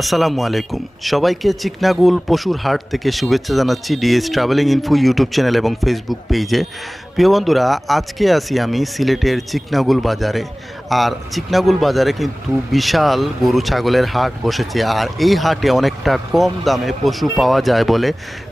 আসসালামু আলাইকুম। সবাইকে চিকনাগুল পশুর হাট থেকে শুভেচ্ছা জানাচ্ছি DS traveling info YouTube channel এবং ফেসবুক পেজে। প্রিয় বন্ধুরা, আজকে আসি আমি সিলেটের চিকনাগুল বাজারে। আর চিকনাগুল বাজারে কিন্তু বিশাল গরু ছাগলের হাট বসেছে। আর এই হাটে অনেকটা কম দামে পশু পাওয়া যায় বলে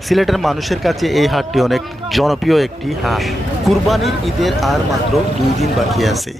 সিলেটের মানুষের কাছে এই হাটটি অনেক জনপ্রিয় একটি হাট। কুরবানির ঈদের আর মাত্র দুই দিন বাকি আছে।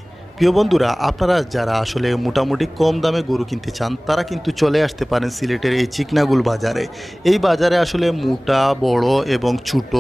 প্রিয় বন্ধুরা, আপনারা যারা আসলে মোটামুটি কম দামে গরু কিনতে চান, তারা কিন্তু চলে আসতে পারেন সিলেটের এই চিকনাগুল বাজারে। এই বাজারে আসলে মোটা, বড় এবং ছোট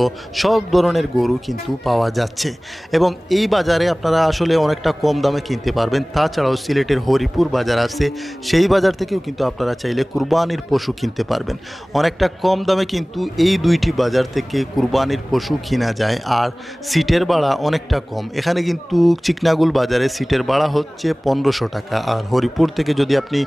সব ধরনের গরু কিন্তু পাওয়া যাচ্ছে। এবং এই বাজারে আপনারা আসলে অনেকটা কম দামে কিনতে পারবেন। তাছাড়াও সিলেটের হরিপুর বাজার আছে, সেই বাজার থেকেও কিন্তু আপনারা চাইলে কুরবানির পশু কিনতে পারবেন। অনেকটা কম দামে কিন্তু এই দুইটি বাজার থেকে কুরবানির পশু কিনা যায়, আর সিটের ভাড়া অনেকটা কম। এখানে কিন্তু চিকনাগুল বাজারে সিটের ভাড়া হচ্ছে পনেরোশো টাকা। আর হরিপুর থেকে যদি আপনি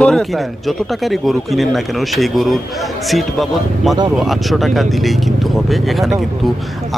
গরু কিনেন যত টাকারই গরু কিনেন না কেন সেই গরুর সিট বাবদ মাত্র আটশো টাকা দিলেই কিন্তু হবে। এখানে কিন্তু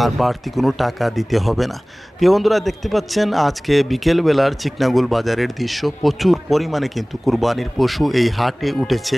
আর বাড়তি কোনো টাকা দিতে হবে না। প্রিয় বন্ধুরা দেখতে পাচ্ছেন আজকে বিকেলবেলার চিকনাগুল বাজারের দৃশ্য। প্রচুর পরিমাণে কিন্তু কুরবানির পশু এই হাটে উঠেছে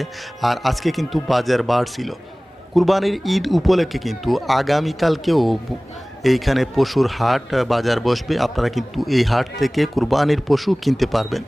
আর আজকে কিন্তু বাজার বাড়ছিল। কুরবানির ঈদ উপলক্ষে কিন্তু আগামীকালকেও এইখানে পশুর হাট বাজার বসবে। আপনারা কিন্তু এই হাট থেকে কুরবানির পশু কিনতে পারবেন।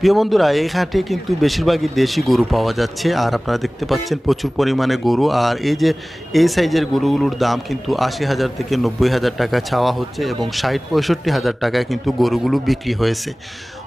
প্রিয় বন্ধুরা, এই হাটে কিন্তু বেশিরভাগই দেশি গরু পাওয়া যাচ্ছে, আর আপনারা দেখতে পাচ্ছেন প্রচুর পরিমাণে গরু, আর এই যে এই সাইজের গরুগুলোর দাম কিন্তু আশি হাজার থেকে নব্বই হাজার টাকা ছাওয়া হচ্ছে এবং ষাট পঁয়ষট্টি হাজার টাকায় কিন্তু গরুগুলো বিক্রি হয়েছে।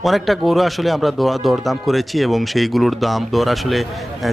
অনেকটা গরু আসলে আমরা দর- দরদাম করেছি এবং সেইগুলোর দাম দর আসলে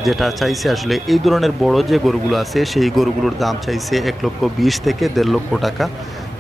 যেটা চাইছে আসলে এই ধরনের বড় যে গরুগুলো আছে, সেই গরুগুলোর দাম চাইছে এক লক্ষ বিশ থেকে দেড় লক্ষ টাকা।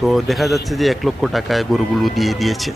তো দেখা যাচ্ছে যে এক লক্ষ টাকায় গরুগুলো দিয়ে দিয়েছে।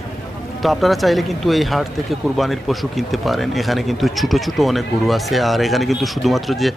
তো আপনারা চাইলে কিন্তু এই হাট থেকে কুরবানির পশু কিনতে পারেন। এখানে কিন্তু ছোটো ছোটো অনেক গরু আছে আর এখানে কিন্তু শুধুমাত্র যে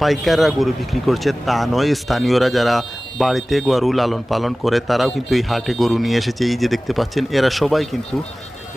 পাইকাররা গরু বিক্রি করছে তা নয়, স্থানীয়রা যারা বাড়িতে গরু লালন পালন করে তারাও কিন্তু এই হাটে গরু নিয়ে এসেছে। এই যে দেখতে পাচ্ছেন, এরা সবাই কিন্তু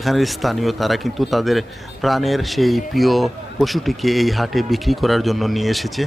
এখানের স্থানীয় তারা কিন্তু তাদের প্রাণের সেই প্রিয় পশুটিকে এই হাটে বিক্রি করার জন্য নিয়ে এসেছে।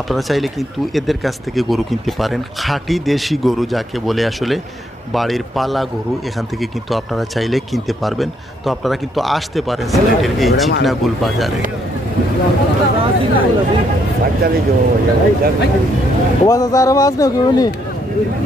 আপনারা চাইলে কিন্তু এদের কাছ থেকে গরু কিনতে পারেন। খাঁটি দেশি গরু যাকে বলে আসলে বাড়ির পালা গরু এখান থেকে কিন্তু আপনারা চাইলে কিনতে পারবেন। তো আপনারা কিন্তু আসতে পারেন সিলেটের এই চিকনাগুল বাজারে।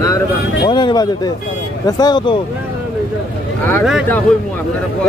না রে কত?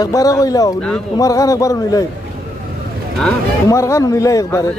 একবাৰে কৰিলে তোমাৰ খান একবাৰ শুনিলে তোমাৰ খান শুনিলে একবাৰে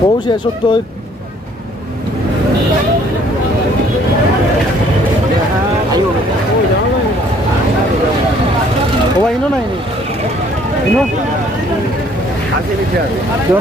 বহু চে চত্তৰ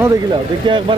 দেখিলা দেখিয়া একবাৰ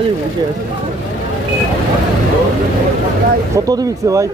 ফটো দি বিকছে ভাই?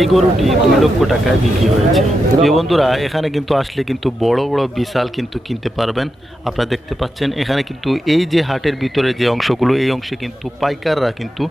এই গরুটি দুই লক্ষ টাকায় বিক্রি হয়েছে। প্রিয় বন্ধুরা এখানে কিন্তু আসলে কিন্তু বড় বড় বিশাল কিন্তু কিনতে পারবেন। আপনারা দেখতে পাচ্ছেন এখানে কিন্তু এই যে হাটের ভিতরে যে অংশগুলো এই অংশে কিন্তু পাইকাররা কিন্তু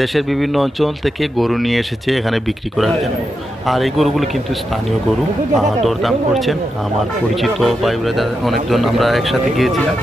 দেশের বিভিন্ন অঞ্চল থেকে গরু নিয়ে এসেছে এখানে বিক্রি করার জন্য। আর এই গরুগুলো কিন্তু স্থানীয় গরু দরদাম করছেন। আমার পরিচিত ভাই ব্রাদার অনেকজন আমরা একসাথে গিয়েছিলাম।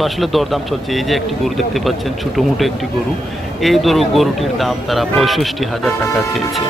তো আসলে দরদাম চলছে। এই যে একটি গরু দেখতে পাচ্ছেন ছোটো মোটো একটি গরু। এই ধরো গরুটির দাম তারা পঁয়ষট্টি হাজার টাকা চেয়েছে।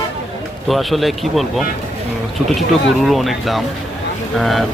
তো আসলে কি বলব ছোটো ছোটো গরুরও অনেক দাম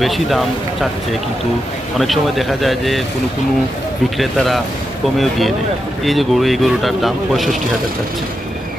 বেশি দাম চাচ্ছে। কিন্তু অনেক সময় দেখা যায় যে কোনো কোনো বিক্রেতারা কমেও দিয়ে দেয়। এই যে গরু এই গরুটার দাম পঁয়ষট্টি হাজার চাচ্ছে।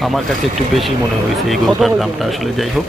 আমার কাছে একটু বেশি মনে হয়েছে এই গরুটার দামটা আসলে যাই হোক।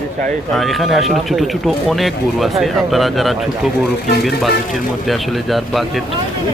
এখানে আসলে ছোটো ছোটো অনেক গরু আছে। আপনারা যারা ছোট গরু কিনবেন বাজেটের মধ্যে আসলে যার বাজেট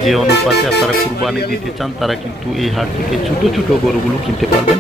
যে অনুপাতে আপনারা কুরবানি দিতে চান তারা কিন্তু এই হাট থেকে ছোটো ছোটো গরুগুলো কিনতে পারবেন।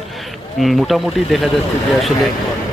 মোটামুটি দেখা যাচ্ছে যে আসলে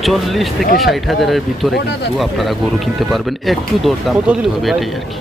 চল্লিশ থেকে ষাট হাজারের ভিতরে কিন্তু আপনারা গরু কিনতে পারবেন। একটু দরদাম হবে এটাই আর কি।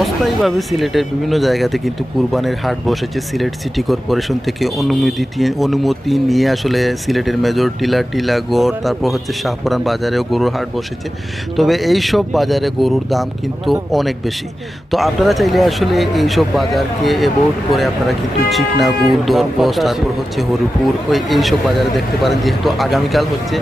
অস্থায়ীভাবে সিলেটের বিভিন্ন জায়গাতে কিন্তু কুরবানের হাট বসেছে। সিলেট সিটি কর্পোরেশন থেকে অনুমতি দিয়ে- অনুমতি নিয়ে আসলে সিলেটের মেজর টিলা টিলাগড় তারপর হচ্ছে শাহপুরান বাজারেও গরুর হাট বসেছে। তবে এই সব বাজারে গরুর দাম কিন্তু অনেক বেশি। তো আপনারা চাইলে আসলে এই সব বাজারকে অ্যাভয়েড করে আপনারা কিন্তু চিকনাগুল দরবস তারপর হচ্ছে হরিপুর ওই এইসব বাজারে দেখতে পারেন। যেহেতু আগামীকাল হচ্ছে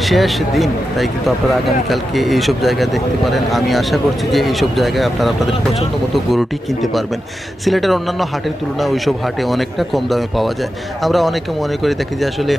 শেষ দিন তাই কিন্তু আপনারা আগামীকালকে এইসব জায়গায় দেখতে পারেন। আমি আশা করছি যে এইসব জায়গায় আপনারা আপনাদের পছন্দ পছন্দ মতো গরুটি কিনতে পারবেন। সিলেটের অন্যান্য হাটের তুলনায় ওইসব হাটে অনেকটা কম দামে পাওয়া যায়। আমরা অনেকে মনে করে থাকি যে আসলে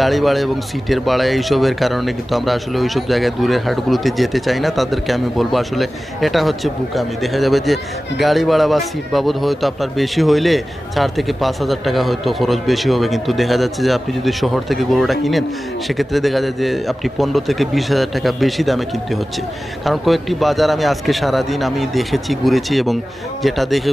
গাড়ি ভাড়া এবং সিটের ভাড়া এইসবের কারণে কিন্তু আমরা আসলে ওইসব জায়গায় দূরের হাটগুলোতে যেতে চাই না। তাদেরকে আমি বলব আসলে এটা হচ্ছে বুকামি। দেখা যাবে যে গাড়ি ভাড়া বা সিট বাবদ হয়তো আপনার বেশি হইলে চার থেকে পাঁচ হাজার টাকা হয়তো খরচ বেশি হবে। কিন্তু দেখা যাচ্ছে যে আপনি যদি শহর থেকে গরুটা কিনেন, সেক্ষেত্রে দেখা যায় যে আপনি পনেরো থেকে বিশ হাজার টাকা বেশি দামে কিনতে হচ্ছে। কারণ কয়েকটি বাজার আমি আজকে সারাদিন আমি দেখেছি ঘুরেছি এবং যেটা দেখে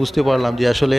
বুঝতে পারলাম যে আসলে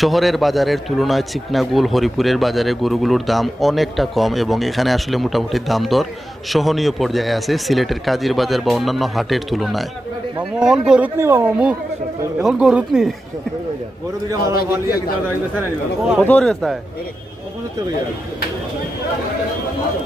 শহরের বাজারের তুলনায় চিকনাগুল, হরিপুরের বাজারে গরুগুলোর দাম অনেকটা কম এবং এখানে আসলে মোটামুটি দাম দর সহনীয় পর্যায়ে আছে সিলেটের কাজির বাজার বা অন্যান্য হাটের তুলনায়।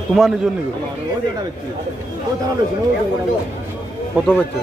তোমার নিজের কত বেচছো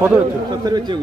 কত বেচছো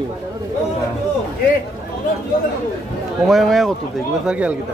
কমায় মায়া কত দেখি বেচার কি আলকিতা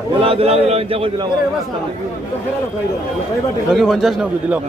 নাকি পঞ্চাশ নাকি দিলাম।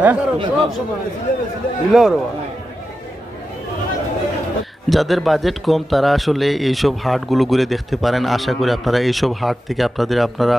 হ্যাঁ। দিল রে যাদের বাজেট কম তারা আসলে এইসব হাটগুলো ঘুরে দেখতে পারেন। আশা করি আপনারা এইসব হাট থেকে আপনাদের আপনারা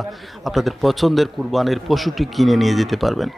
আপনাদের পছন্দের কুরবানির পশুটি কিনে নিয়ে যেতে পারবেন।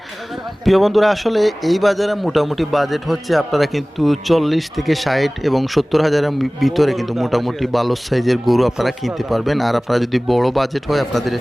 প্রিয় বন্ধুরা আসলে এই বাজারে মোটামুটি বাজেট হচ্ছে আপনারা কিন্তু চল্লিশ থেকে ষাট এবং সত্তর হাজারের ভিতরে কিন্তু মোটামুটি ভালো সাইজের গরু আপনারা কিনতে পারবেন। আর আপনারা যদি বড় বাজেট হয় আপনাদের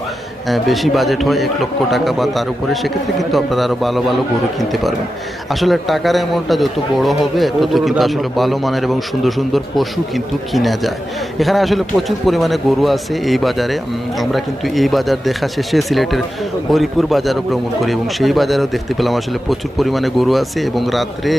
বেশি বাজেট হয় এক লক্ষ টাকা বা তার উপরে সেক্ষেত্রে কিন্তু আপনারা আরও ভালো ভালো গরু কিনতে পারবেন। আসলে টাকার অ্যামাউন্টটা যত বড় হবে তত কিন্তু আসলে ভালো মানের এবং সুন্দর সুন্দর পশু কিন্তু কিনা যায়। এখানে আসলে প্রচুর পরিমাণে গরু আছে এই বাজারে। আমরা কিন্তু এই বাজার দেখা শেষে সিলেটের হরিপুর বাজারও ভ্রমণ করি এবং সেই বাজারেও দেখতে পেলাম আসলে প্রচুর পরিমাণে গরু আছে এবং রাত্রে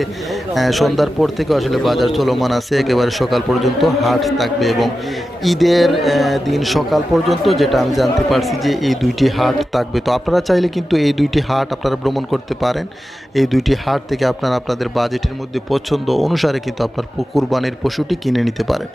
সন্ধ্যার পর থেকে আসলে বাজার চলমান আছে। একেবারে সকাল পর্যন্ত হাট থাকবে এবং ঈদের দিন সকাল পর্যন্ত যেটা আমি জানতে পারছি যে এই দুইটি হাট থাকবে। তো আপনারা চাইলে কিন্তু এই দুইটি হাট আপনারা ভ্রমণ করতে পারেন। এই দুইটি হাট থেকে আপনারা আপনাদের বাজেটের মধ্যে পছন্দ অনুসারে কিন্তু আপনার কুরবানির পশুটি কিনে নিতে পারেন।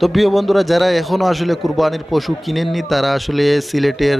তো প্রিয় বন্ধুরা, যারা এখনও আসলে কুরবানির পশু কিনেননি, তারা আসলে সিলেটের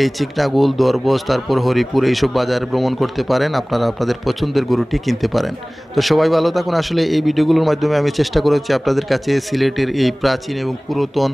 এই চিকনাগুল, দরবস, তারপর হরিপুর এইসব বাজারে ভ্রমণ করতে পারেন। আপনারা আপনাদের পছন্দের গরুটি কিনতে পারেন। তো সবাই ভালো থাকুন। আসলে এই ভিডিওগুলোর মাধ্যমে আমি চেষ্টা করেছি আপনাদের কাছে সিলেটের এই প্রাচীন এবং পুরাতন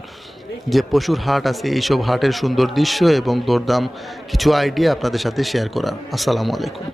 যে পশুর হাট আছে, এইসব হাটের সুন্দর দৃশ্য এবং দরদাম কিছু আইডিয়া আপনাদের সাথে শেয়ার করার। আসসালামু আলাইকুম।